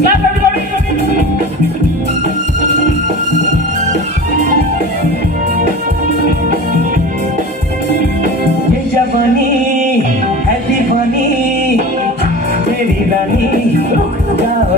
Yeah, everybody!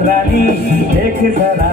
रानी देख जरा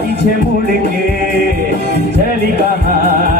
पीछे मुड़ के। चली कहा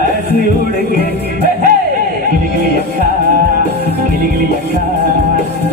ऐसी उड़ के? गिली गिली अखा, गिली गिली अखा,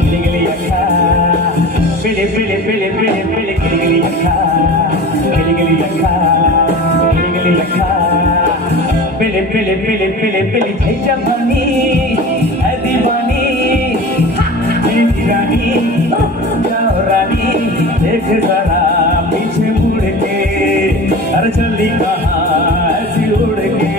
गिली गिली अखा। पिले पिले पिले पिले पिले, गिली गिली अखा, गिली गिली अखा, गिली गिली अखा। पिले पिले पिले पिले पिले झेजा भनी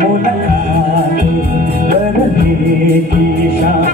môi mắt hà đời đất hề kỳ sao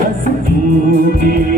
Let's go.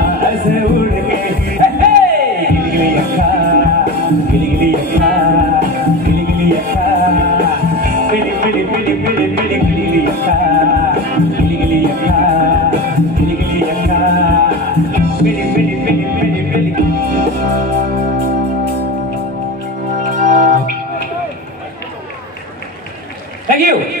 you.